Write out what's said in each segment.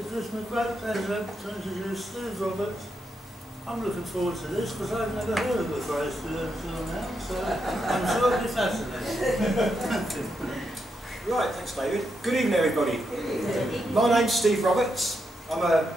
It is my great pleasure to introduce Steve Roberts. I'm looking forward to this because I've never heard of the phrase until now, so I'm sure it'll be fascinating. Right, thanks David. Good evening everybody. My name's Steve Roberts. I'm a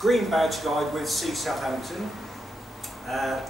green badge guide with See Southampton. Uh,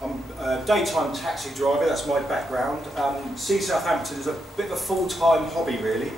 I'm a daytime taxi driver, that's my background. Um, See Southampton is a bit of a full-time hobby really.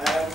Um,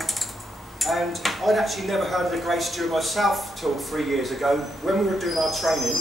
and I'd actually never heard of the Grace Dieu myself till three years ago. When we were doing our training,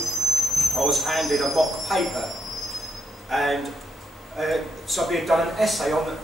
I was handed a mock paper. And uh, somebody had done an essay on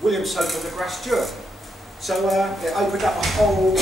William Soper the Grace Dieu. So uh, it opened up a whole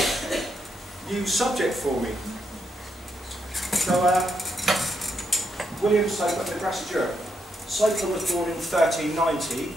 new subject for me. So uh, William Soper the Grace Dieu. Soper was born in 1390.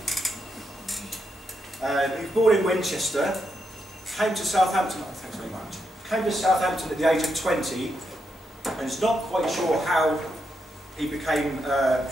Uh, he was born in Winchester, came to Southampton, oh, thanks very much, came to Southampton at the age of 20 and is not quite sure how he became uh,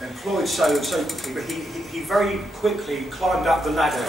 employed so, so quickly, but he, he, he very quickly climbed up the ladder.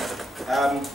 Um,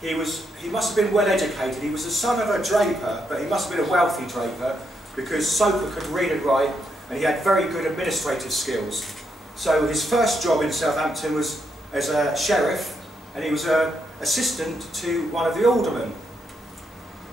he, was, he must have been well educated. He was the son of a draper, but he must have been a wealthy draper because Soper could read and write and he had very good administrative skills. So his first job in Southampton was as a sheriff and he was an assistant to one of the aldermen.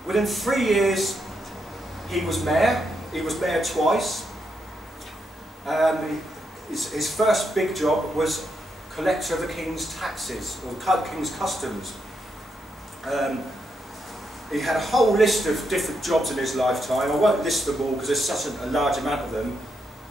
Within three years he was mayor, he was mayor twice. Um, his, his first big job was collector of the King's taxes, or King's customs. Um, he had a whole list of different jobs in his lifetime. I won't list them all because there's such a, a, large amount of them.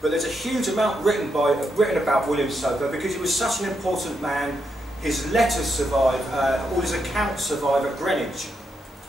But there's a huge amount written, by, written about William Soper because he was such an important man. His letters survive, uh, all his accounts survive at Greenwich.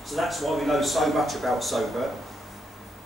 So that's why we know so much about Soper.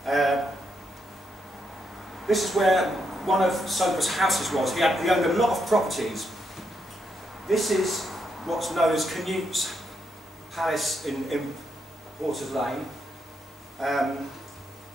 Uh, this is where one of Soper's houses was. He, had, he owned a lot of properties. This is what's known as Canute's Palace in, in Porter's Lane. Um,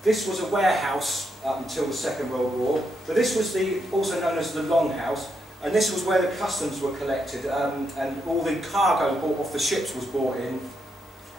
this was a warehouse up until the Second World War. But this was the also known as the Longhouse, and this was where the customs were collected, um, and all the cargo bought off the ships was brought in,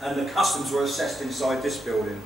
and the customs were assessed inside this building.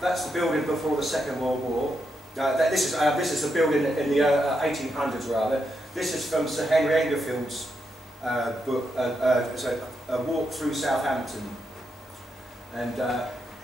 That's the building before the Second World War. Uh, that, this is uh, this is a building in the uh, 1800s rather. This is from Sir Henry Englefield's uh, book, uh, uh, a, walk through Southampton, and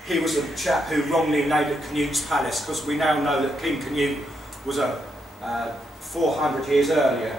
he was a chap who wrongly named it Canute's Palace because we now know that King Canute was a 400 years earlier,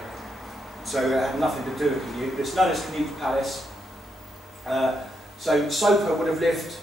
so it had nothing to do with Canute. It's known as Canute Palace. so Soper would have lived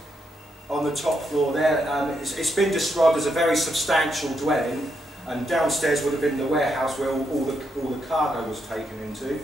on the top floor there. Um, it's, it's been described as a very substantial dwelling and downstairs would have been the warehouse where all, all, the, all the cargo was taken into.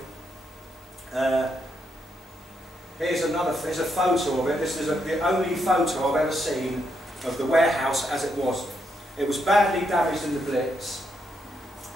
Uh, here's another, here's a photo of it. This is a, the only photo I've ever seen of the warehouse as it was. It was badly damaged in the Blitz,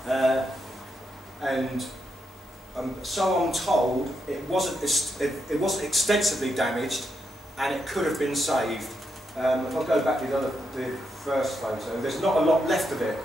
uh, and um, so I'm told it wasn't, it, it wasn't extensively damaged, and it could have been saved. Um, if I go back to the, other, the first photo, there's not a lot left of it.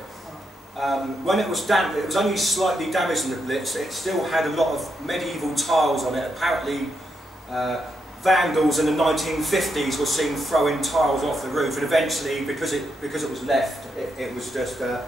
Um, when it was damp, it was only slightly damaged in the Blitz. It still had a lot of medieval tiles on it. Apparently, uh, vandals in the 1950s were seen throwing tiles off the roof, and eventually, because it because it was left, it, it was just uh,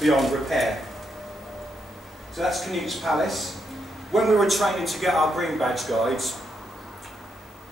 beyond repair. So that's Canute's Palace. When we were training to get our green badge guides,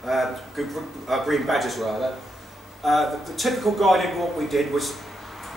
uh, our green badges rather, uh, the, the, typical guided walk we did was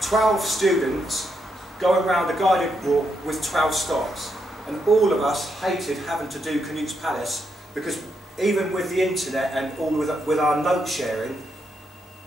12 students going around a guided walk with 12 stops. And all of us hated having to do Canute's Palace because even with the internet and all with, with our note sharing,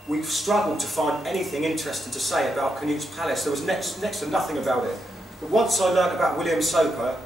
we've struggled to find anything interesting to say about Canute's Palace. There was next, next to nothing about it. But once I learned about William Soper,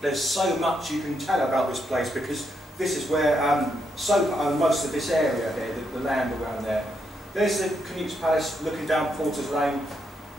there's so much you can tell about this place because this is where um, Soper owned most of this area here, the, the land around there. There's the Canute's Palace looking down Porter's Lane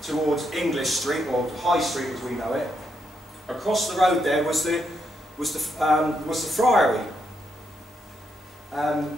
towards English Street, or High Street as we know it. Across the road there was the, was the, um, was the friary. Um,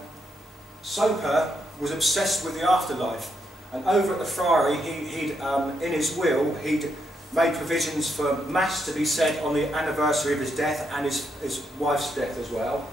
Soper was obsessed with the afterlife. And over at the friary, he, he'd, um, in his will, he'd made provisions for Mass to be said on the anniversary of his death and his, his wife's death as well.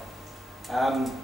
Um,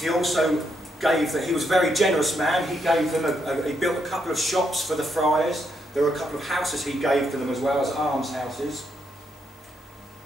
he also gave, he was a very generous man, he gave them, a, a, he built a couple of shops for the friars, there were a couple of houses he gave to them as well as almshouses.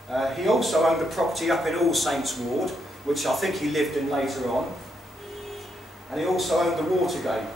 Uh, he also owned a property up in All Saints Ward, which I think he lived in later on. And he also owned the Watergate.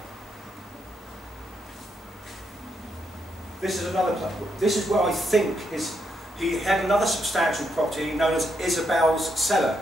This is another place. This is where I think is he had another substantial property known as Isabel's Cellar,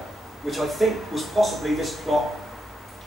which I think was possibly this plot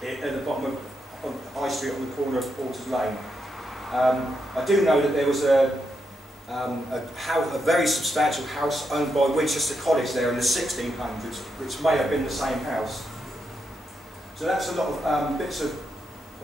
at the bottom of, High Street on the corner of Porter's Lane. Um, I do know that there was a, um, a, house, a very substantial house owned by Winchester College there in the 1600s, which may have been the same house. So that's a lot of um, bits of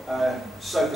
uh,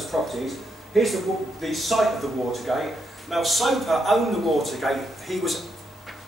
properties. Here's the, the site of the Watergate. Now Soper owned the Watergate. He was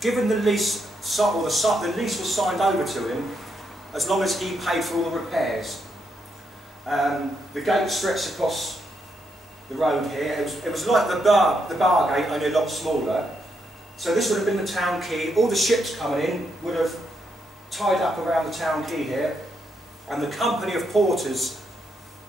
given the lease, or the, the lease was signed over to him as long as he paid for all the repairs. Um, the gate stretched across the road here. It was, it was like the bar, the bar gate, only a lot smaller. So this would have been the town quay. All the ships coming in would have tied up around the town quay here. And the company of porters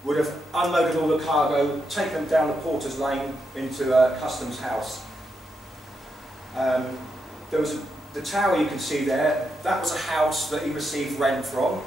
would have unloaded all the cargo, taken down the porter's lane into a customs house. Um, there was a, the tower you can see there, that was a house that he received rent from.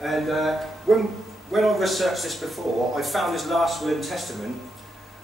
And uh, when, when I researched this before, I found his last will and testament,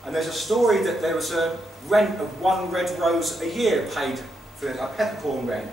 and there's a story that there was a rent of one red rose a year paid for a peppercorn rent.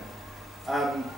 Um,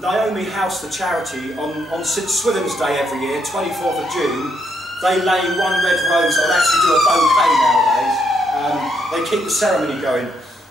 Naomi House, the charity, on, on St Swithin's Day every year, 24th of June, they lay one red rose, I'd actually do a bouquet nowadays. Um, they keep the ceremony going.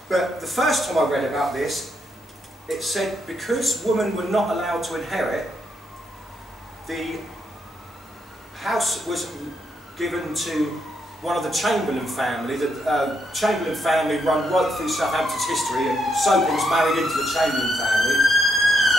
But the first time I read about this, it said because women were not allowed to inherit, the house was given to one of the Chamberlain family. The uh, Chamberlain family run right through Southampton's history, and Soaping's married into the Chamberlain family.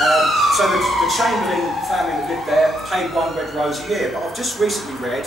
Um, so the, the, Chamberlain family that lived there paid one red rose a year. But I've just recently read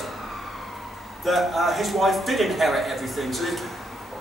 that uh, his wife did inherit everything. So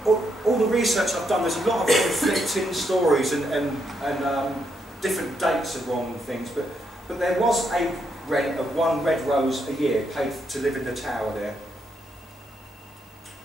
all, all, the research I've done, there's a lot of conflicting stories and, and, and um, different dates of wrong things. But, but there was a rent of one red rose a year paid to live in the tower there.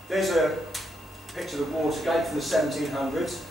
There's a picture of the Watergate from the 1700s.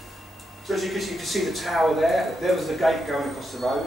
So as you can, you can see the tower there, there was the gate going across the road.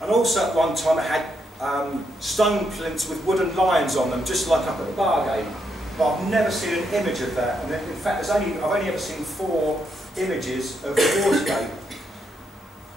And also at one time it had um, stone plinths with wooden lions on them, just like up at the Bargate. But I've never seen an image of that. And in fact, there's only, I've only ever seen four images of the Watergate.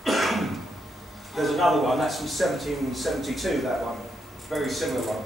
There's another one, that's from 1772, that one. Very similar one.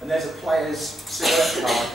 And there's a player's silhouette card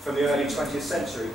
from the early 20th century.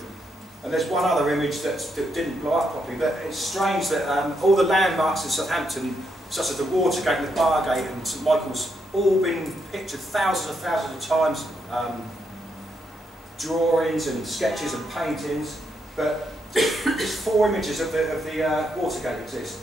And there's one other image that, didn't blow up properly, but it's strange that um, all the landmarks in Southampton, such as the Watergate and the Bargate and St Michael's, all been pictured thousands and thousands of times. Um, drawings and sketches and paintings, but just four images of the, of the uh, Watergate exist.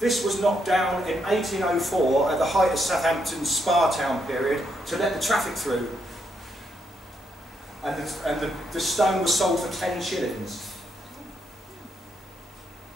This was knocked down in 1804 at the height of Southampton's Spa Town period to let the traffic through. And, the, and the, the stone was sold for 10 shillings.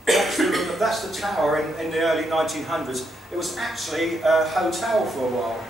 That's the, that's the tower in, in the early 1900s. It was actually a hotel for a while.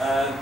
Um,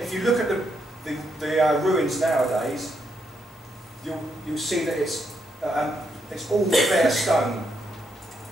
if you look at the, the, the uh, ruins nowadays, you'll, you'll see that it's, uh, um, it's all bare stone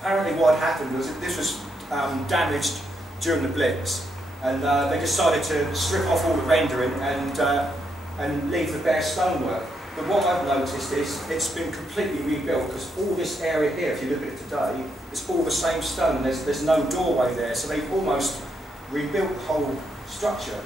apparently what happened was that this was um, damaged during the Blitz, and uh, they decided to strip off all the rendering and, uh, and leave the bare stonework. But what I've noticed is it's been completely rebuilt because all this area here, if you look at it today, it's all the same stone. There's, there's no doorway there, so they've almost rebuilt the whole structure.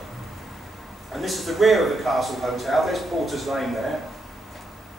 And this is the rear of the Castle Hotel. There's Porter's Lane there.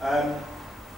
Um,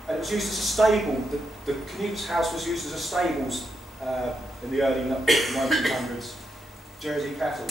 and it was used as a stable. The, the house was used as a stables uh, in the early 1900s. Jersey cattle.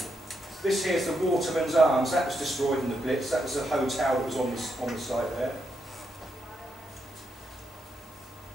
This here is the Waterman's Arms. That was destroyed in the Blitz. That was a hotel that was on the, on the site there.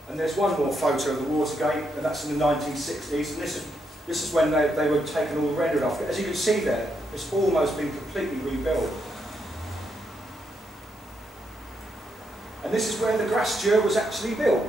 And there's one more photo of the Watergate, and that's in the 1960s. And this is, this is when they, they were taking all the rendering off. As you can see there, it's almost been completely rebuilt. And this is where the Grace Dieu was actually built.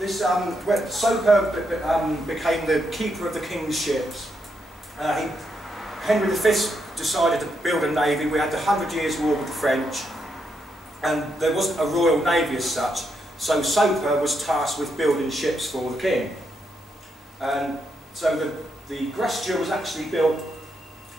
this um, when Soper um, became the keeper of the king's ships. Uh, he, Henry V decided to build a navy. We had the Hundred Years' War with the French, and there wasn't a royal navy as such. So Soper was tasked with building ships for the king. And so the, the Grace Dieu was actually built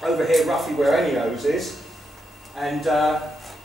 over here, roughly where Enios is, and uh,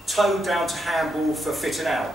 towed down to Hamble for fitting out.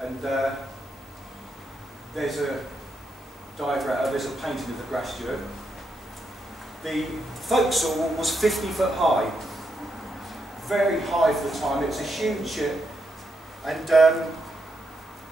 And uh, there's a diagram, uh, there's a painting of the Grace Dieu. The forecastle was 50 foot high, very high for the time. It was a huge ship, and um,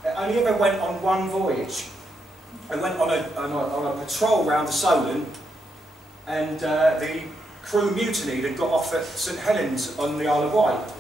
it only ever went on one voyage. It went on a, on a, on a patrol round the Solent, and uh, the crew mutinied and got off at St Helens on the Isle of Wight.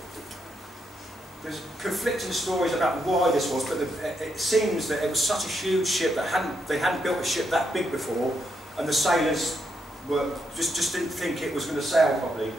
There's conflicting stories about why this was, but the, it, it seems that it was such a huge ship that hadn't they hadn't built a ship that big before, and the sailors were just just didn't think it was going to sail properly.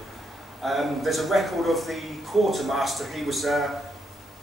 Um, there's a record of the quartermaster. He was uh,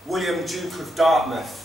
William Duke of Dartmouth.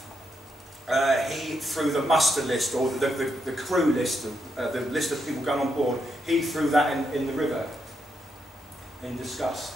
Uh, he, threw the muster list, or the, the, the crew list, of, uh, the list of people going on board, he threw that in, in the river in disgust.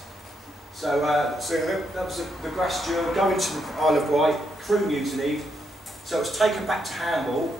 So, uh, so that was the, the Grace Dieu going to the Isle of Wight, crew mutinied, so it was taken back to Hamble,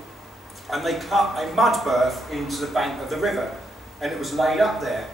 and they cut a mud berth into the bank of the river, and it was laid up there.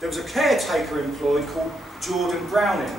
There was a caretaker employed called Jordan Browning.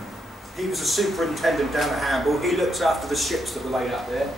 He was a superintendent down at Hamble. He looked after the ships that were laid up there.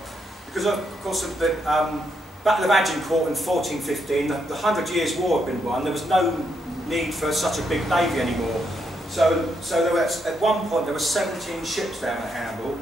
Because of, of course of the um, Battle of Agincourt in 1415, the, the Hundred Years' War had been won. There was no need for such a big navy anymore. So, so there was, at one point there were 17 ships down at Hamble.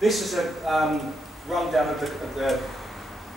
This is a um, rundown of the, of the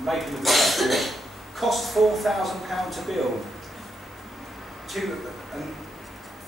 making of the factory. Cost £4,000 to build. Two, and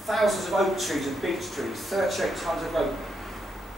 thousands of oak trees and beech trees, 38 tons of oak,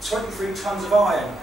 23 tons of iron.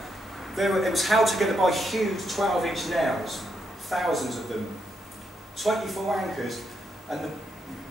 Were, it was held together by huge 12-inch nails, thousands of them. 24 anchors, and the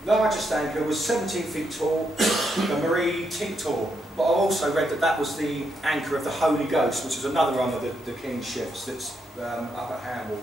largest anchor was 17 feet tall, the Marie Tinctor. But I also read that that was the anchor of the Holy Ghost, which is another one of the, the king's ships that's um, up at Hamble.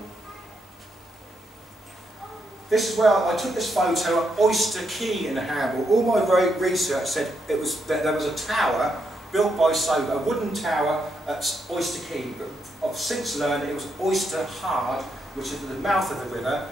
This is where I took this photo at Oyster Key in Hamble. All my research said it was that there was a tower built by Soper, a wooden tower at Oyster Key. But I've since learned it was Oyster Hard, which is at the mouth of the river.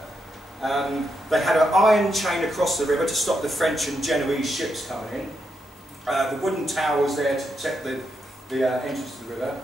Um, they had an iron chain across the river to stop the French and Genoese ships coming in. Uh, the wooden tower was there to protect the, the uh, entrance to the river.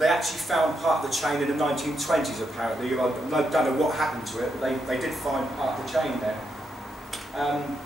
They actually found part of the chain in the 1920s apparently. I don't know- what happened to it, but they, they did find part of the chain there. Um,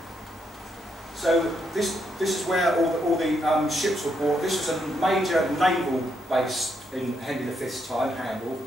so this, this is where all the, all the um, ships were bought. This was a major naval base in Henry V's time, Hamble.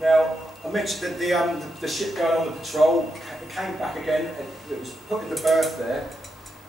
Now, I mentioned that the, um, the, the ship going on the patrol came back again. It was put in the berth there.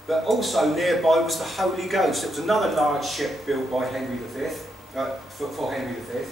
But also nearby was the Holy Ghost. It was another large ship built by Henry V, uh, for, for Henry V.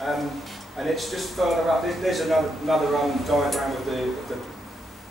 Um, and it's just further up. There's, another, another um, diagram of the, of the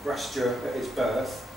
Grace Dieu at its berth.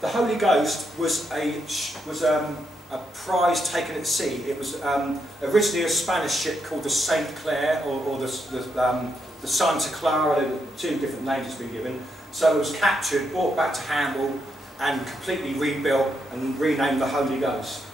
The Holy Ghost was a was um, a prize taken at sea. It was um, originally a Spanish ship called the Saint Clair or, or the, the, um, the Santa Clara. Two different names it's been given. So it was captured, brought back to Hamble, and completely rebuilt and renamed the Holy Ghost.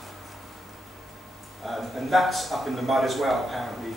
Um, and that's up in the mud as well, apparently.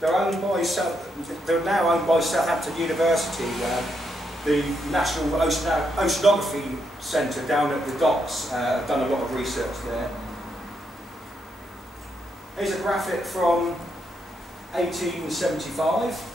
They're owned by South, they're now owned by Southampton University. Uh, the National Oceano- Oceanography Centre down at the docks uh, have done a lot of research there. Here's a graphic from 1875.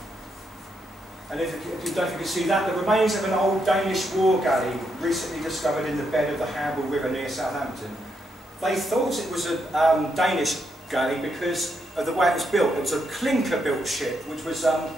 And if you, if you don't you can see that, the remains of an old Danish war galley recently discovered in the bed of the Hamble River near Southampton. They thought it was a um, Danish galley because of the way it was built. It was a clinker-built ship, which was um,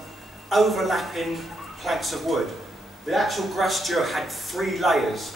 overlapping planks of wood. The actual grass Grace Dieu had three layers.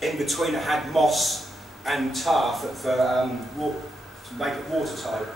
In between it had moss and tar for, for um, to make it watertight.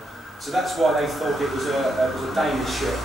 So that's why they thought it was a, it was a Danish ship.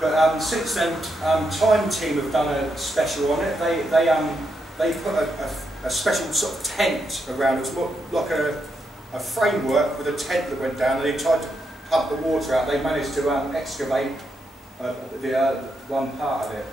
But um, since then, um, Time Team have done a special on it. They they um they put a, a, a special sort of tent around. It was more like a a framework with a tent that went down, and they tried to pump the water out. They managed to um, excavate uh, the uh, one part of it.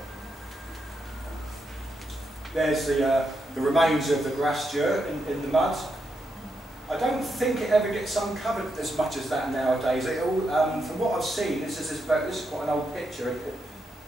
There's the uh, the remains of the Grace Dieu in, in the mud. I don't think it ever gets uncovered as much as that nowadays. All, um, from what I've seen, this is, this is quite an old picture. It,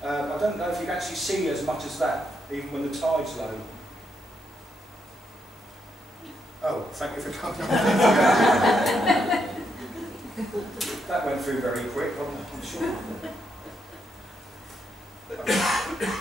um, I don't know if you can actually see as much as that, even when the tide's low. Oh, thank you for coming. that went through very quick, I'm, I'm sure.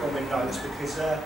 Print on notes because uh,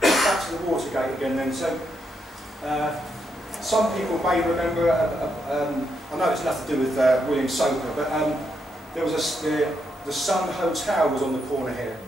Back to the Watergate again then. So, uh, some people may remember, uh, uh, um, I know it's nothing to do with uh, William Soper, but um, there was a, the, the Sun Hotel was on the corner here.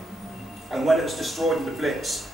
And when it was destroyed in the Blitz,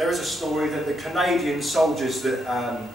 there is a story that the Canadian soldiers that um,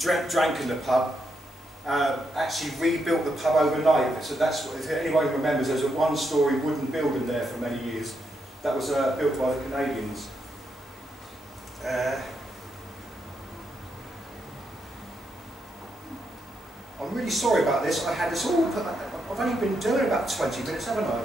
drank, in the pub uh, actually rebuilt the pub overnight. So that's what, if anyone remembers, there's a one-story wooden building there for many years. That was uh, built by the Canadians. Uh, I'm really sorry about this. I had this all. I've only been doing about 20 minutes, haven't I?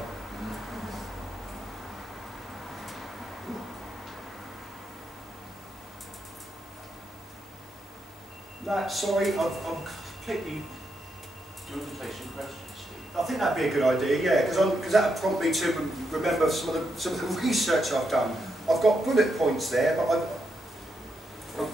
No, sorry, I've, I'm completely... Do you want to take some questions, Steve? I think that'd be a good idea, yeah, because that would prompt me to remember some of, the, some of the research I've done. I've got bullet points there, but I've...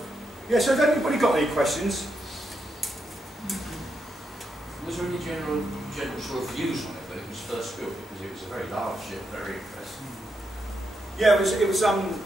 Yeah, so have anybody got any questions? Was there any general, general sort of views on it when it was first built? Because it was a very large ship, very impressive. Yeah, it was, it was um,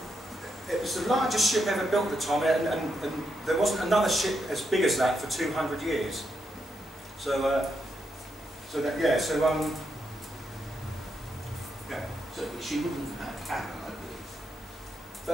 it was the largest ship ever built at the time, and, and, and there wasn't another ship as big as that for 200 years. So, uh, so that, yeah, so, um, yeah. So she wouldn't have had cannon, I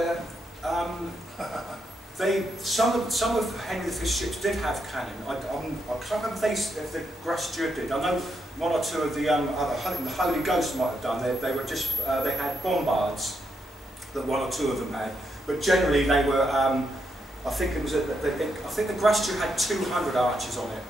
believe. But, um, they, some of, some of Henry V's ships did have cannon. I, I'm, I can't remember if, they, if the Grace Dieu did. I know one or two of the, um, other, I think the Holy Ghost might have done. They, they were just, uh, they had bombards that one or two of them had. But generally they were, um, I think it was, a, they, I think the Grace Dieu had 200 arches on it.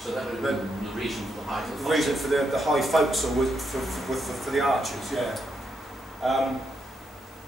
So that would have been the reason for the high The reason for the, the high forecastle was for, for, for, for the archers, yeah. Um,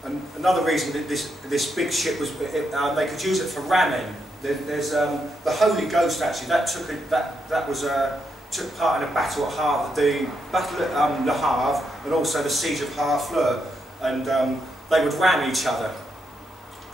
and another reason that this, this big ship was, it, uh, they could use it for ramming. There, there's um, the Holy Ghost actually, that took a, that, that was a, took part in a battle at Havre, the battle at um, Le Havre and also the siege of Harfleur. And um, they would ram each other.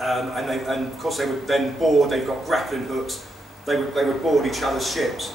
Um, and, they, and of course they would then board, they've got grappling hooks, they would, they would board each other's ships.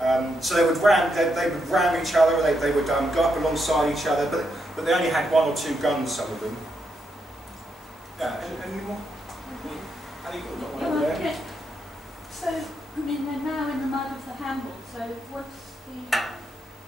Um, so they would ram, they, they would ram each other, they, they would um, go up alongside each other, but, but they only had one or two guns, some of them. Yeah, any, any more? Any, got one over there? So, I mean, they're now in the mud of the Hamble, so once the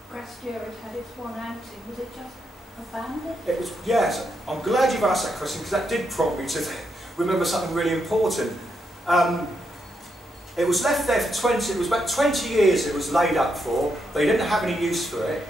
Grace Dieu had had its one outing, was it just abandoned? It was, yes, I'm glad you've asked that question because that did prompt me to remember something really important. Um, it was left there for 20, it was about 20 years it was laid up for. They didn't have any use for it.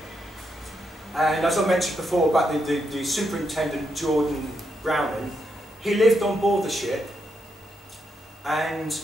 And as I mentioned before about the, the, the superintendent, Jordan Browning, he lived on board the ship and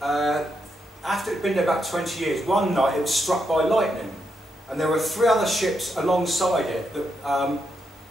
uh, after it had been there about 20 years, one night it was struck by lightning and there were three other ships alongside it that um,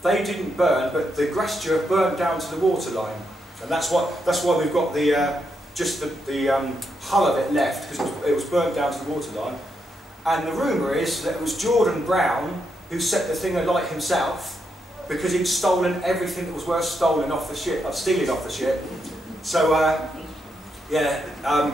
they didn't burn, but the Grace Dieu burnt down to the waterline. And that's, what, that's why we've got the, uh, just the, the um, hull of it left, because it, it was burnt down to the waterline. And the rumour is that it was Jordan Brown who set the thing alight himself, because he'd stolen everything that was worth stolen off the ship, uh, stealing off the ship. So, uh, yeah, um,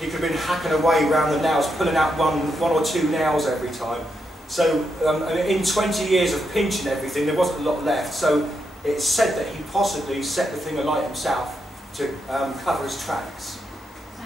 he could have been hacking away around the nails, pulling out one, one or two nails every time. So um, in 20 years of pinching everything, there wasn't a lot left. So it's said that he possibly set the thing alight himself to um, cover his tracks.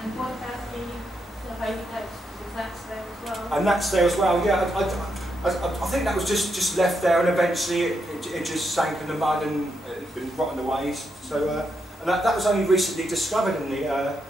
And what about the, the? Was it that's there as well. And that's there as well, yeah. I, I, I, I think that was just, just left there and eventually it, it, it just sank in the mud and it had been rotting away. So, uh, and that, that was only recently discovered in the, uh,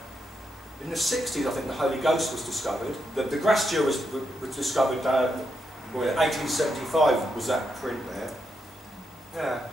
in the 60s, I think the Holy Ghost was discovered. The, the Grace Dieu was, was discovered, uh, well, 1875 was that print there. Yeah.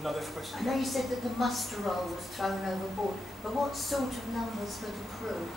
Another question? I know you said that the muster roll was thrown overboard, but what sort of numbers were the crew,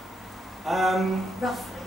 Um, roughly?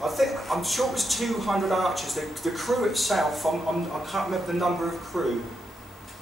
I think, I'm sure it was 200 archers. The, the crew itself, I'm, I'm, I can't remember the number of crew.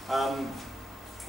Um,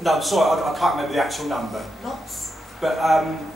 no, I'm sorry, I, I can't remember the actual number. Lots? But um,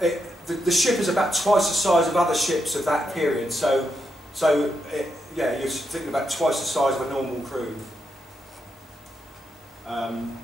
it, the, the ship is about twice the size of other ships of that period. So, so it, yeah, you're thinking about twice the size of a normal crew. Um,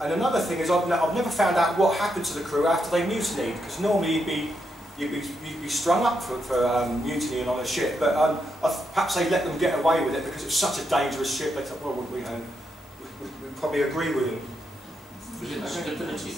and another thing is I've, ne- I've never found out what happened to the crew after they mutinied, because normally you'd be, you'd be, you'd be strung up for, for um, mutinying on a ship, but um, perhaps they let them get away with it because it's such a dangerous ship, they thought, well, we, we, um, we, we, probably agree with them. Stability?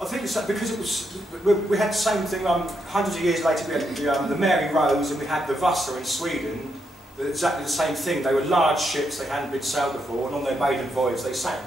I think it's because it was, we, we had the same thing, um, hundreds of years later we had the, um, the Mary Rose and we had the Vasa in Sweden, exactly the same thing. They were large ships, they hadn't been sailed before, and on their maiden voyage they sank.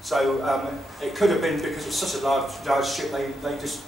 So um, it could have been because it was such a large, large ship, they, they just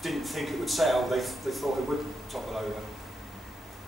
didn't think it would sail, they, they thought it would topple over.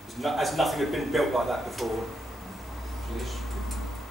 As, no, as nothing had been built like that before. This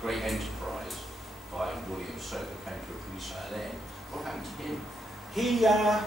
great enterprise by William Soper came to a pre-sale end. What happened to him? He uh,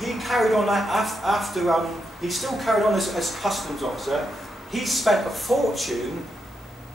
he carried on af- after um, he still carried on as, as customs officer. He spent a fortune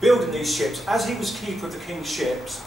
building these ships. As he was keeper of the king's ships,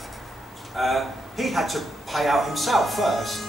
uh, he had to pay out himself first,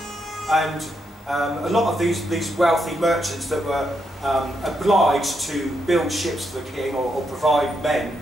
and um, a lot of these these wealthy merchants that were um, obliged to build ships for the king or, or provide men.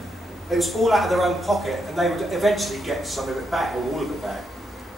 It was all out of their own pocket, and they would eventually get some of it back, or all of it back.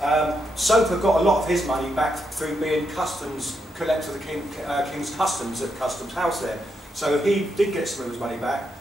Um, Soper got a lot of his money back through being customs collector of the king, uh, king's customs at Customs House there. So he did get some of his money back.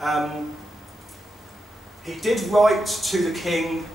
Um, he did write to the king.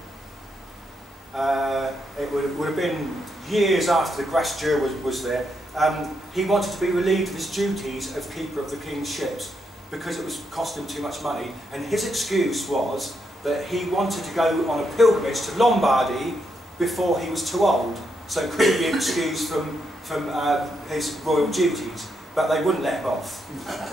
Uh, it would, would have been years after the Grace Dieu was, was there. Um, he wanted to be relieved of his duties of keeper of the king's ships because it was costing him too much money. And his excuse was that he wanted to go on a pilgrimage to Lombardy before he was too old, so couldn't be excused from, from uh, his royal duties. But they wouldn't let him off,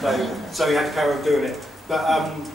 so, so he had to carry on doing it. But um,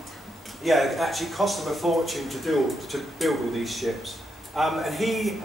yeah, it actually cost him a fortune to do to build all these ships. Um, and he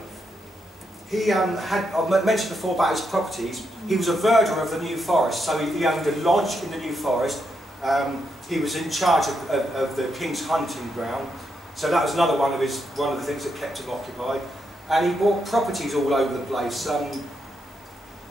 he um, had I mentioned before about his properties. He was a verger of the New Forest, so he, he owned a lodge in the New Forest. Um, he was in charge of, of, of the king's hunting ground, so that was another one of his one of the things that kept him occupied. And he bought properties all over the place. Um,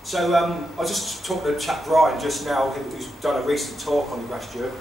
so um, I just talked to chap Brian just now, who's done a recent talk on the Grace Dieu.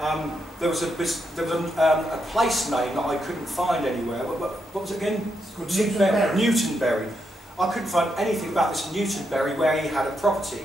Um, there was a there was a, um, a place name that I couldn't find anywhere. What, what, what was it again? Newtonberry. Newtonberry. I couldn't find anything about this Newtonberry where he had a property.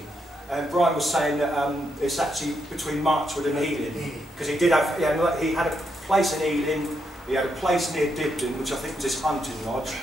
And Brian was saying that um, it's actually between Marchwood and Eling. Because he did have, yeah, he had a place in Eling, he had a place near Dibden, which I think was his hunting lodge.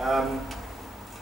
Um,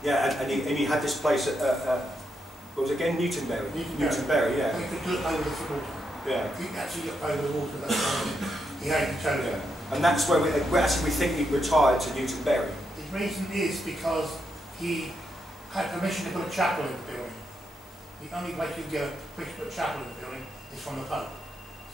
yeah, and, and, he, and he had this place at, uh, uh, what was it again? Newtonberry. Newtonberry. Newtonberry, yeah. He could look over the water. yeah. He actually look over the water that time. He hadn't chosen. yeah. And that's where we, we actually we think he retired to Newtonberry. The reason is because he had permission to put a chapel in the building. The only way you can get a permission to put a chapel in the building is from the Pope.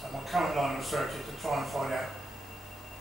So my current line of research is to try and find out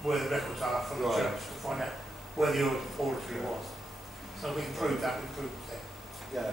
where the records are from the church, to find out where the or- oratory was. So we can prove that, we can prove that. Yeah.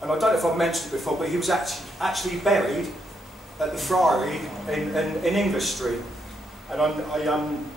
And I don't know if I've mentioned it before, but he was actually actually buried at the Friary in, in, in English Street. And I, I, um,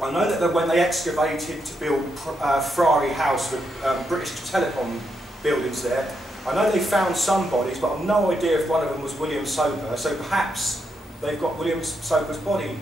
I know that when they excavated to build uh, Friary House with um, British Telecom buildings there, I know they found some bodies, but I've no idea if one of them was William Soper. So perhaps they've got William Soper's body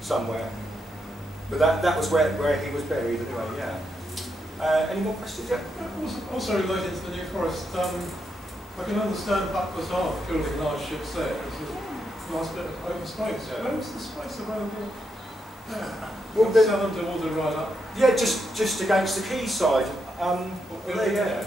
somewhere. But that, that was where, where he was buried anyway, yeah. Uh, any more questions? Yeah. Also- Also related to the New Forest, um, I can understand Buckler's Hard building large ships there, it's a nice bit of open space. Yeah. Where was the space available Well, the- Sell them to right up. Yeah, just just against the quayside. Um, Well, there, yeah,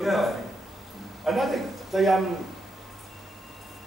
yeah. Yeah. And I think they um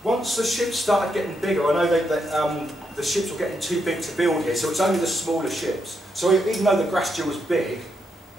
once the ships started getting bigger, I know that, that um, the ships were getting too big to build here, so it's only the smaller ships. So even though the Grace Dieu was big,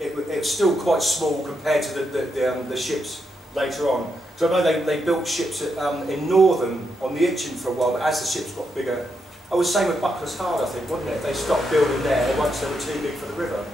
it, it's still quite small compared to the, the, the, um, the ships later on. So I know they, they built ships at, um, in Northam on the Itchen for a while, but as the ships got bigger, I was saying with Buckler's Hard, I think, wasn't it? They stopped building there once they were too big for the river.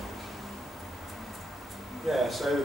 Yeah, so.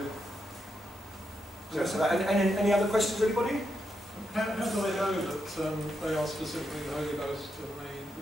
so, so that, any other questions, anybody? How, how do they know that um, they are specifically the Holy Ghost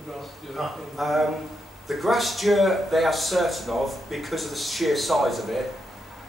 grass? Ah. Um, the Grace Dieu they are certain of because of the sheer size of it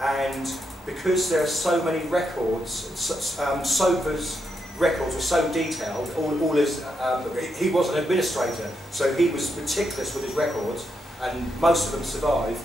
and because there are so many records, s- um, Soper's records were so detailed, all, all his, um, he was an administrator, so he was meticulous with his records and most of them survive.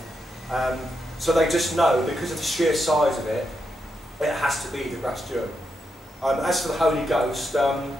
Um, so they just know because of the sheer size of it, it has to be the Grace Dieu. Um, as for the Holy Ghost, um,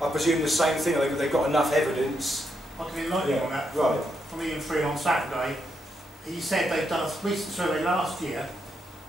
I presume the same thing, they've got enough evidence. I can enlighten you on that. Right. From Ian Free on Saturday, he said they've done a recent survey last year.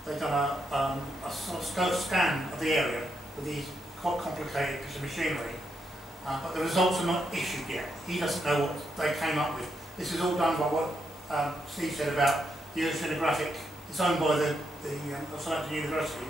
They've done a, um, a sort of scope scan of the area with these quite complicated piece of machinery. Uh, but the results are not issued yet. He doesn't know what they came up with. This is all done by what um, Steve said about the Oceanographic. It's owned by the, the um, Southampton University,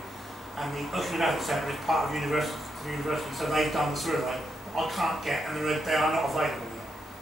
and the Oceanographic Centre is part of university, the university, so they've done the survey. I can't get, and they are not available.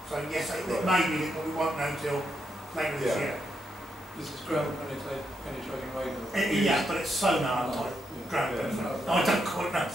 So yes, it, it may be, but we won't know until later this Yeah. year. This is ground penetrating, penetrating radar. It, yeah, but it's sonar type ground Yeah. penetrating. I don't quite know.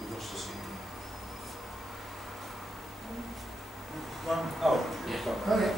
We've lost the signal. One, Oh, Yeah. Okay.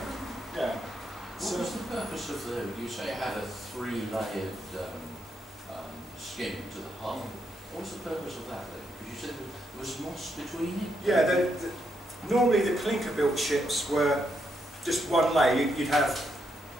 yeah. What So, was the purpose of the, you say it had a three-layered um, um, skin to the hull. What was the purpose of that then? Because you said there was moss between it? yeah, the, the, normally the clinker-built ships were just one. You'd, you'd have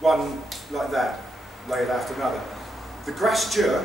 one like that, layered after another. The Grace Dieu,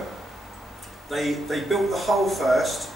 they, they built the hull first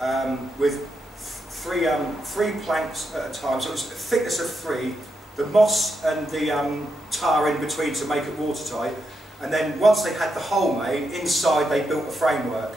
um, with three, um, three planks at a time, so it was a thickness of three, the moss and the um, tar in between to make it watertight. And then once they had the hull made, inside they built a framework.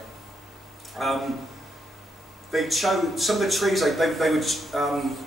Um, they chose some of the trees they, they, they would um,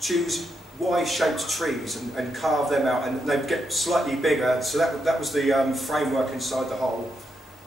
choose Y-shaped trees and, and carve them out and they'd get slightly bigger so that, that was the um, framework inside the hole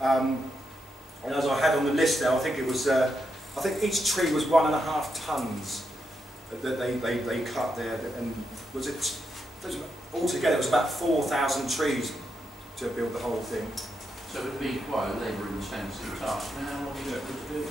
um, and as I had on the list there, I think it was uh, I think each tree was one and a half tons that they, they, they cut there and was it altogether it was about 4,000 trees to build the whole thing So it would be quite a labour-intensive task. Do?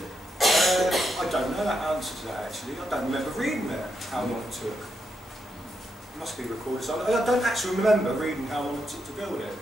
Uh, I don't know that answer to that actually I don't remember reading that how long it took It must be recorded. So I don't actually remember reading how long it took to build it.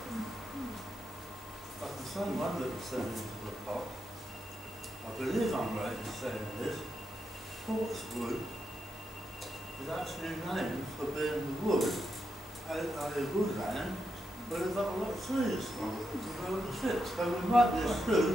but the son one that was sent into the pot, I believe I'm right in saying this, Portswood is actually named for being wood, a, a woodland, where they've got a lot of trees to build the ships. So we might be through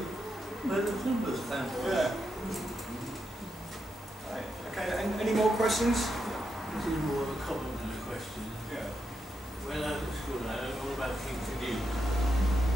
where the timbers came from. Yeah. Right. Okay. Any, any more questions? This is more of a comment than a question. Yeah. When I was at school, I learned all about King Philippe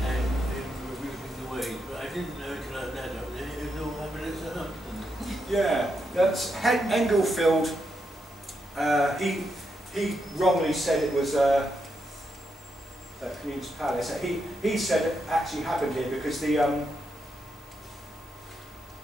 and him removing the weed, but I didn't know till I up there, it was all happening at. Yeah. That's Hen- Englefield. Uh, he he wrongly said it was uh, uh, Canute's Palace. He he said it actually happened here because the um,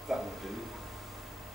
that would do.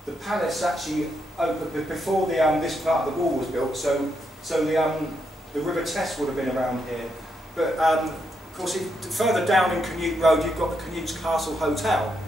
The palace actually opened before the um, this part of the wall was built. So so the um, the River Test would have been around here. But um, of course, if, further down in Canute Road, you've got the Canute's Castle Hotel.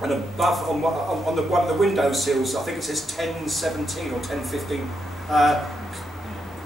And above, on, on, on the, one of the window sills, I think it says 1017 or 1015, uh,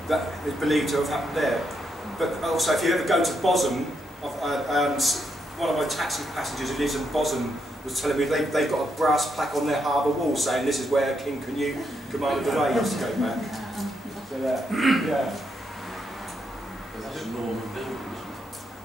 that is believed to have happened there. But also, if you ever go to of- uh, um, one of my taxi passengers who lives in Bosham was telling me they, they've got a brass plaque on their harbour wall saying this is where King Canute commanded the waves to go back. So, yeah, yeah. That's a Norman building.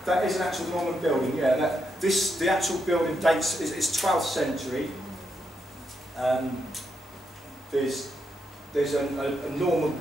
That is an actual Norman building, yeah. That, this, the actual building dates, is, is 12th century. Um, there's there's a, a, a Norman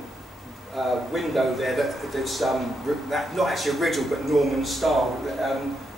uh, window there that, that's um, that, not actually original but Norman style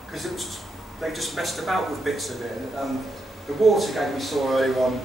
because it was they just messed about with bits of it. Um, the water gate we saw earlier on,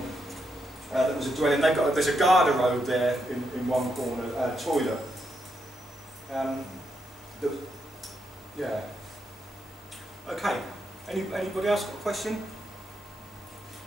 uh, that was a dwelling. they've got there's a garderobe there in, in one corner, uh, toilet. Um, yeah. Okay. Any anybody else got a question?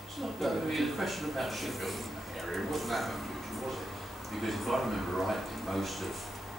It's not, no, I mean, the question about shipbuilding in that area wasn't that unusual, was it? Because if I remember rightly, most of,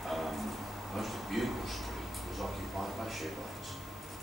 um, most of Bugle Street was occupied by shipwrights.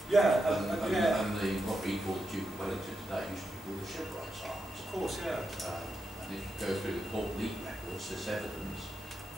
Yeah. And, Uh, and, yeah. and the, what we call the Duke of Wellington today used to be called the Shipwrights Arms. Of course. Yeah. Um, and if you go through the Court Leet records, there's evidence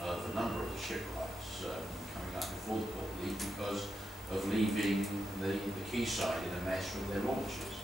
of a number of the shipwrights um, coming up before the Court Leet because of leaving the, the quayside in a mess with their launches.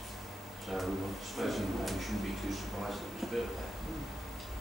So I suppose in a way we shouldn't be too surprised that it was built there.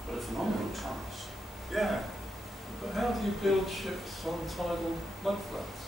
But a phenomenal task. Yeah. But how do you build ships on tidal mudflats?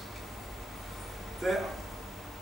They're-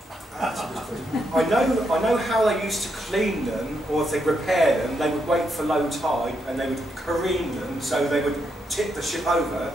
That's a good question. I know, I know how they used to clean them, or if they repair them, they would wait for low tide and they would careen them, so they would tip the ship over,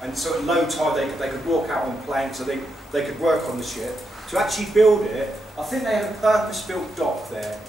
and so at low tide they could, they could walk out on planks, so they, they could work on the ship. To actually build it, I think they had a purpose-built dock there.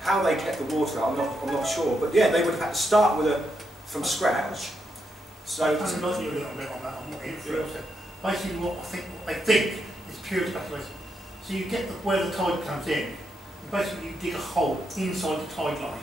How they kept the water I'm not, I'm not sure, but yeah, they would have had to start with a, from scratch. So, I'm not you a little bit on that, on what Ian Friel said. Basically what I think, what they think is pure speculation. So you get the, where the tide comes in, and basically you dig a hole inside the tide line.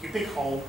You dig a big hole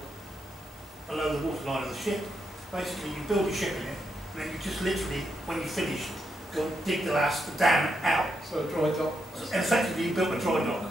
below the water line of the ship. Basically you build your ship in it, and then you just literally, when you finish, go and dig the last, the dam out. So a dry dock. And effectively you built a dry dock.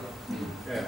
yeah.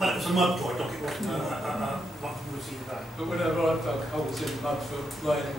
Well, it was a mud dry dock, it wasn't a, a, a, a, what you would see today. But whenever I've dug holes in mud for laying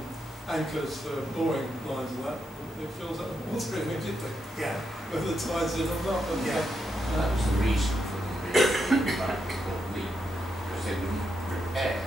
anchors for boring lines and that, it fills up with water immediately, Yeah, whether the tide's in or not. And Yeah. And that was the reason for them being back to Port because they wouldn't repair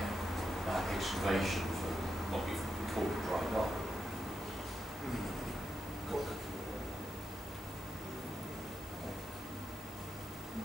that excavation for what we we call a dry dock.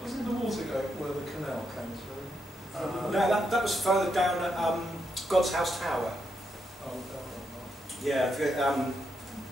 Wasn't the Watergate where the canal came through? Uh, No, that, that was further down at um, God's House Tower. Oh, down on Yeah, um,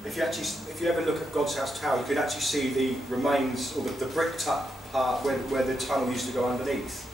if you actually, if you ever look at God's House Tower, you can actually see the remains or the, the bricked up part where, where the tunnel used to go underneath.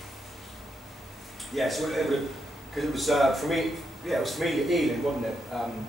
Yeah, so it would, because it was uh, for me, yeah, it was for me Eling, wasn't it? Um,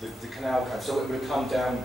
the, the canal came, so it would have come down,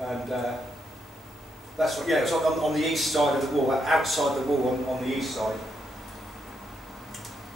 and uh, that's what. Yeah, it was on, on the east side of the wall, outside the wall on, on the east side.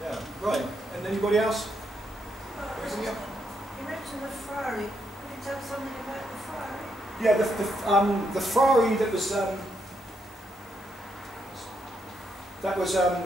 Yeah, right. And anybody else? Else? You mentioned the Friary. Tell something about the Friary? Yeah, the, the, um, the Friary that was um, that was um,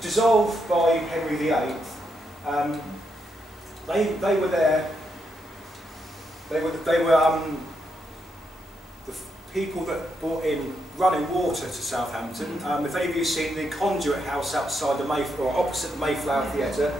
dissolved by Henry VIII. Um, they they were there. They were they were um, the people that brought in running water to Southampton. Um, if any of you seen the conduit house outside the Mayflower, or opposite the Mayflower Theatre,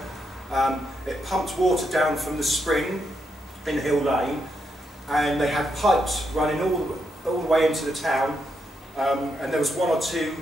um, it pumped water down from the spring in Hill Lane and they had pipes running all the, all the way into the town. Um, and there was one or two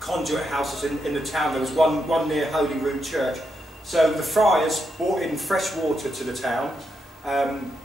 conduit houses in, in the town. There was one, one near Holyrood Church. So the friars brought in fresh water to the town. Um,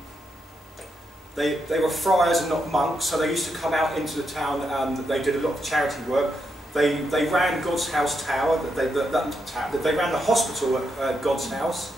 they, they were friars and not monks, so they used to come out into the town. Um, they did a lot of charity work. They, they ran God's House Tower. That they, that, that, that they ran the hospital at uh, God's House.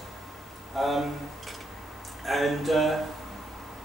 Um, and uh,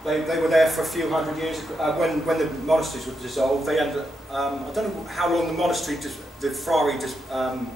they, they were there for a few hundred years. Uh, when, when the monasteries were dissolved, they ended, um, I don't know how long the monastery, dis, the friary just um,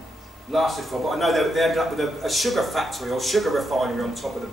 lasted for, but I know they, they ended up with a, a sugar factory or sugar refinery on top of them.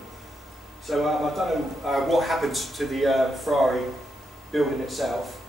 So um, I don't know uh, what happened to the uh, friary building itself,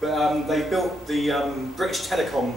but um, they built the um, British Telecom.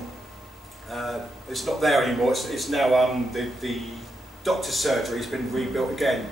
Uh, it's not there anymore. It's, it's now um, the, the doctor's surgery has been rebuilt again.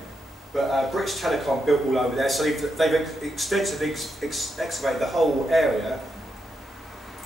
But uh, British Telecom built all over there, so they've, they've extensively ex ex excavated the whole area.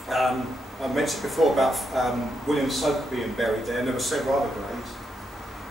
Um, I mentioned before about um, William Soper being buried there, and there were several other graves.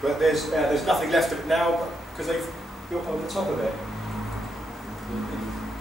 But there's, uh, there's nothing left of it now because they've built over the top of it.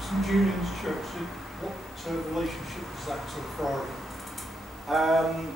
St Julian's Church, what uh, relationship is that to the Friary? Um,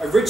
orig-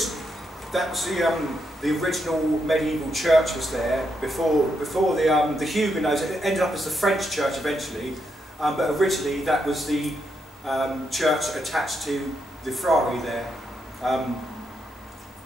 that was the um, the original medieval church was there before before the um, the Huguenots. It ended up as the French church eventually, um, but originally that was the um, church attached to the friary there, um,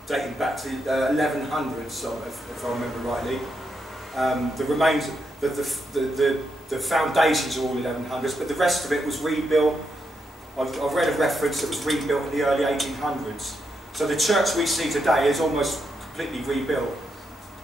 dating back to uh, 1100s, so if, if I remember rightly. Um, the remains, the, the, the, the, the foundations are all 1100s, but the rest of it was rebuilt. I've, I've read a reference that was rebuilt in the early 1800s. So the church we see today is almost completely rebuilt,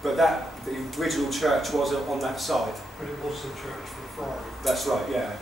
but that the original church was on that side. But it was the church for Friary. That's right, yeah.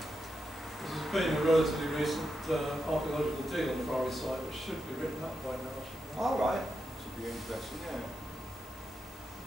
There's been a relatively recent uh, archaeological dig on the Friary site, which should be written up by now. All right. Should be interesting, yeah.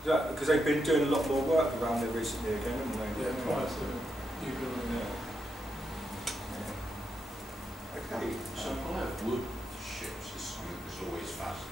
Yeah, because they've been doing a lot more work around there recently again, haven't they? Yeah, prior to new building. Yeah. Okay. Supply of wood for ships is something always fascinated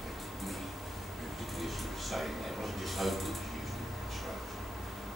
me, particularly you were saying there, it wasn't just oak that was used in construction.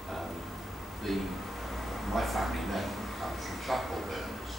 Um, the, my family name comes from charcoal burners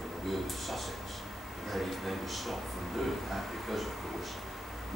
from the Weald of Sussex. They, they were stopped from doing that because, of course,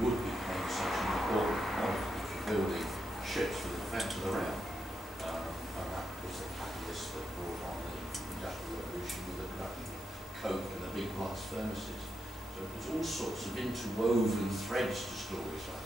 wood became such an important commodity for building ships for the defence of the realm. Um, and that was the catalyst that brought on the industrial revolution with the production of coke and the big blast furnaces. So there's all sorts of interwoven threads to stories like?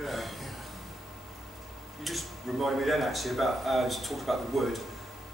You just reminded me then actually about, uh, talked about the wood.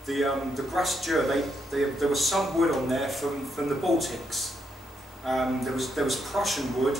The, um, the Grace Dieu, they, they, there was some wood on there from, from the Baltics. Um, there, was, there was Prussian wood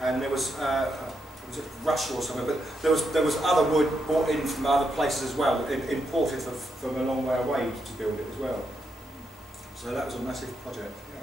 and there was, uh, was it Russia or something, but there was, there was other wood brought in from other places as well, imported from, from a long way away to build it as well. So that was a massive project. Yeah.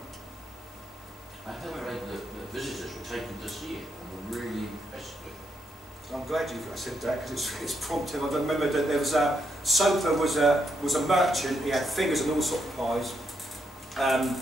I read that, that visitors were taken to see it and were really impressed with it. I'm glad you said that because it's, it's prompting. I remember that there was a Soper was a was a merchant. He had fingers and all sorts of pies. Um,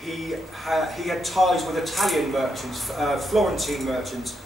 he ha, he had ties with Italian merchants, uh, Florentine merchants.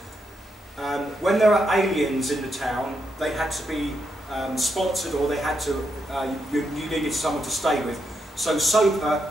Um, when there are aliens in the town, they had to be um, sponsored or they had to uh, you, you needed someone to stay with. So Soper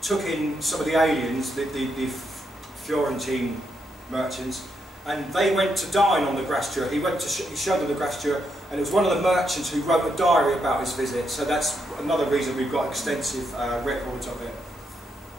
took in some of the aliens, the, the, the Florentine merchants, and they went to dine on the Grace Dieu. He went to sh he showed them the Grace Dieu, and it was one of the merchants who wrote a diary about his visit. So that's another reason we've got extensive uh, records of it.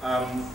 Um,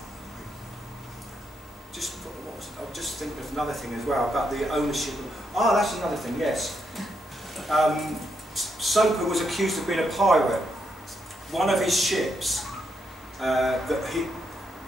just what was, I'm just thinking of another thing as well about the ownership. Ah, that's another thing. Yes, um, Soper was accused of being a pirate. One of his ships uh, that he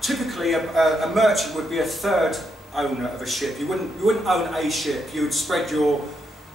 typically a, a merchant would be a third owner of a ship. You wouldn't you wouldn't own a ship. You would spread your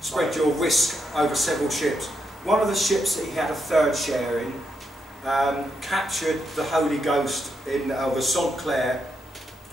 spread your risk over several ships. One of the ships that he had a third share in um, captured the Holy Ghost in uh, the Saint Clair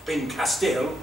in Castile.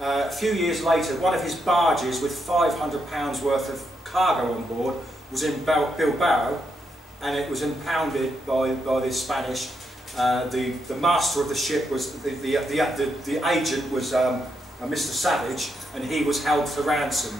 Uh, a few years later, one of his barges with 500 pounds worth of cargo on board was in Bilbao, and it was impounded by by the Spanish. Uh, the the master of the ship was the the the, the, the agent was um, uh, Mr. Savage, and he was held for ransom.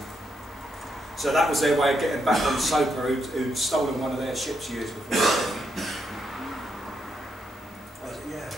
So that was their way of getting back on Soper, who'd, who'd stolen one of their ships years before. Yeah.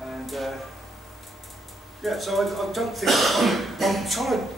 And uh, yeah, so I, I don't think I'm, I'm trying to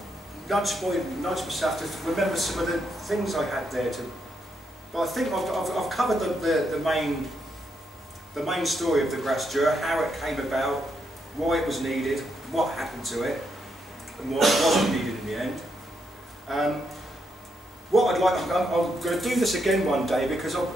nudge, my, nudge myself to remember some of the things I had there to but I think I've, I've, I've covered the, the, the, main, the main story of the grass Grace Dieu, how it came about, why it was needed, what happened to it, and why it wasn't needed in the end. Um, what I'd like, I'm, I'm going to do this again one day because I've,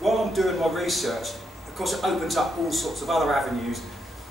while I'm doing my research, of course it opens up all sorts of other avenues.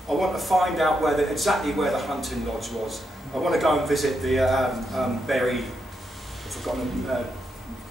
I want to find out where the, exactly where the hunting lodge was. I want to go and visit the um, um, Berry, I've forgotten, uh,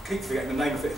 keep forgetting the name of it.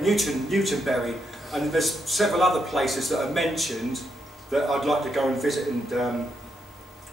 Newton, Newtonbury, and there's several other places that are mentioned that I'd like to go and visit and um,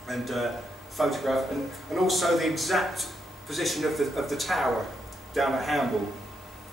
and uh, photograph, and, and also the exact position of the of the tower down at Hamble.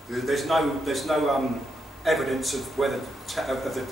There's no there's no um, evidence of whether of the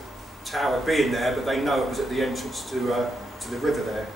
tower being there, but they know it was at the entrance to uh, to the river there.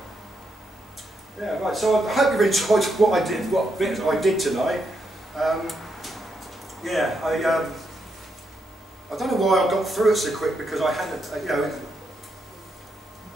Yeah, right. So I hope you've enjoyed what I did, what bit I did tonight. Um, yeah, I um, I don't know why I got through it so quick because I hadn't, uh, you know,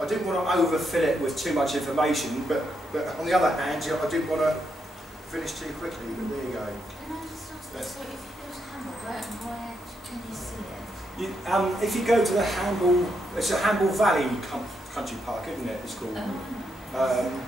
I didn't want to overfill it with too much information, but, but on the other hand, I didn't want to finish too quickly, but there you go. Can I just ask this, so if you go to Hamble, where, where can you see it? You, um, if you go to the Hamble, it's a Hamble Valley Country Park, isn't it? It's called. Oh. Um,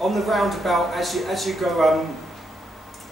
on the roundabout, as you as you go, um,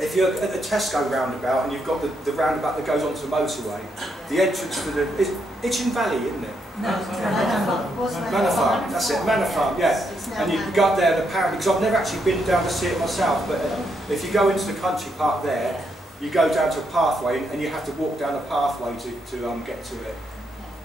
if you're at the Tesco roundabout and you've got the, the roundabout that goes onto the motorway, the entrance to the is Itchen Valley, isn't it? No, Manor Farm. Was Manor Farm, that's it, Manor Farm, yeah. It's now And you Manor. go up there and apparently, because I've never actually been down to see it myself, but uh, if you go into the country park there, you go down to a pathway and you have to walk down a pathway to, to um, get to it.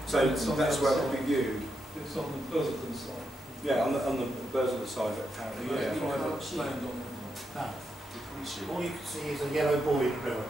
So It's that's where it will be viewed. It's on the Bursledon side. Yeah, on the, on the Bursledon side apparently, There's yeah. All you can see is a yellow buoy in the river.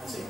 That's it.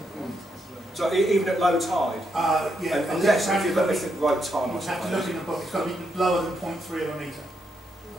So even at low tide, Uh, yeah. and unless if you're apparently at the right time, You have to look in the book, it's got to be lower than 0.3 of a metre.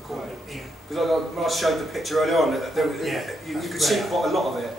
According to Ian. Because I- when I showed the picture earlier on, there, there- Yeah, you, you could see quite a lot of it.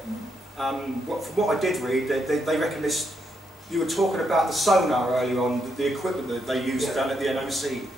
Um, what, from what I did read, they, they, they reckon this. You were talking about the sonar earlier on, the, the equipment that they use Yeah. down at the NOC.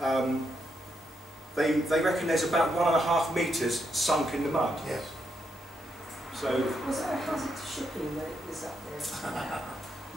Um, they, they reckon there's about one and a half metres sunk in the mud. Yes. So Was there a hazard to shipping that is up there?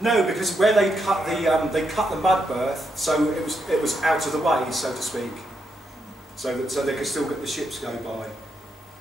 no, because where they cut the um, they cut the mud berth, so it was it was out of the way, so to speak, so that so they could still get the ships go by,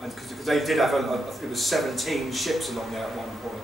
and because they did have a, a, it was 17 ships along there at one point.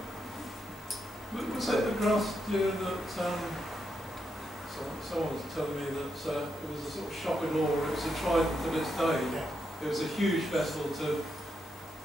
Was- Was it the Grace Dieu that, um, someone, someone was telling me that, uh, it was a sort of shock and awe, it was a trident of its day. Yeah. It was a huge vessel to,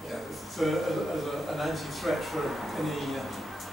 Yeah. to, as, a, as a, an anti-threat for any uh,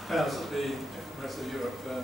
powers that be in the rest of Europe. Um,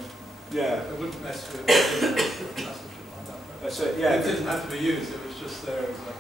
Yeah, It wouldn't mess with massive shit like that. it. Yeah, It didn't have to be used, it was just there as a,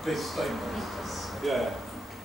a big statement. yeah.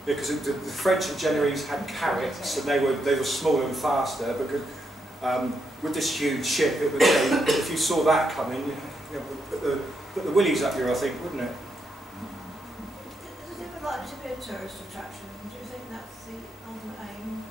Because the, the French and Genoese had carracks, and they were they were smaller and faster. Because um, with this huge ship, it was, you know, if you saw that coming, you know, put the put the willies up here, I think, wouldn't it? Is it likely to be a tourist attraction? Do you think that's the ultimate aim?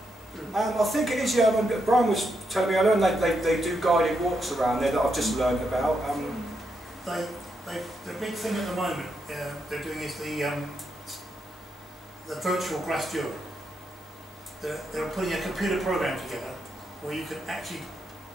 Um, I think it is, yeah. I mean, Brian was telling me, I learned they, they, they do guided walks around there that I've just learned about. Um, They, they, the big thing at the moment uh, they're doing is the um, the virtual Grace Dieu. They're, they're putting a computer program together where you can actually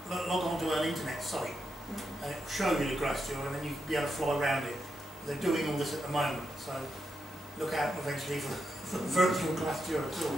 lo- log onto an internet site and it will show you the Grace Dieu and then you can be able to fly around it. They're doing all this at the moment, so look out eventually for, for virtual Grace Dieu tool.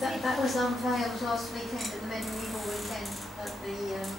That, that was unveiled last weekend at the medieval weekend at the um,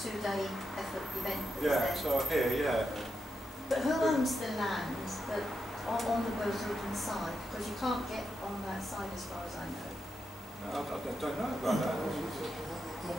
two-day effort event yeah, there. so here, yeah. But who owns the land that on, on the Bursledon side? Because you can't get on that side as far as I know. No, I, I don't- don't know about that.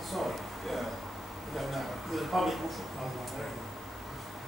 Sorry, Yeah, I don't know. There's a public walk up there.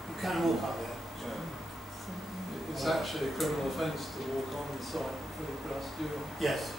You can walk up there. yeah. It's actually a criminal offence to walk on the site for the Grace Dieu. Yes.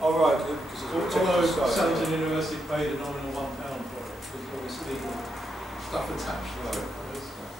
Oh, right, because it's all Although technical side. University paid a nominal one pound for it, because all this legal stuff attached to it. It's, uh,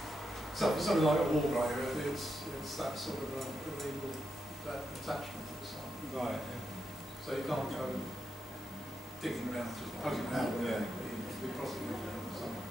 Something, something like a war grave, it's, it's that sort of um, illegal attachment to the site. Right, So you can't go digging around, just poking around, Yeah. you need be prosecuted or something.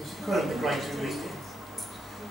It's equivalent to grade two listed.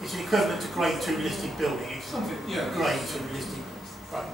It's an equivalent to grade two listed building. It's Something, yeah. grade two listed. Right.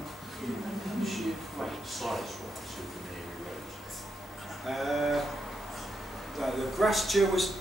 the sheer weight size wise of the Mary Uh, no, the Grace Dieu was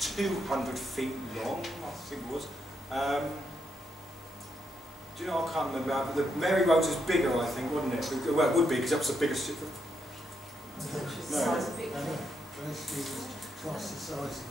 200 feet long, I think it was. Um, do you know, I can't remember, but the Mary Rose is bigger, I think, wouldn't it? Well, it would be, because that was the biggest ship. The No. size of big Twice the size of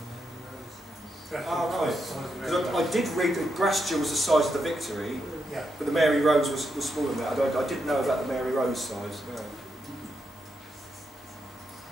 the Mary Rose. Oh, right. Because I, I did read that Grace Dieu was the size of the Victory, Yeah. but the Mary Rose was, was smaller than that. I, I didn't know about the Mary Rose size. Yeah.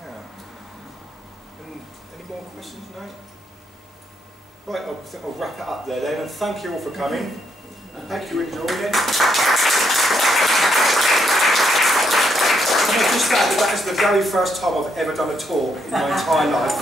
yeah. And any more questions, no? Right, I think I'll wrap it up there then, and thank you all for coming. Thank you it. Can I just that that is the very first time I've ever done a talk in my entire life.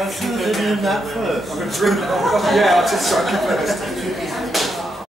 I should have done that first. I'm going to drink. Yeah, I just started first.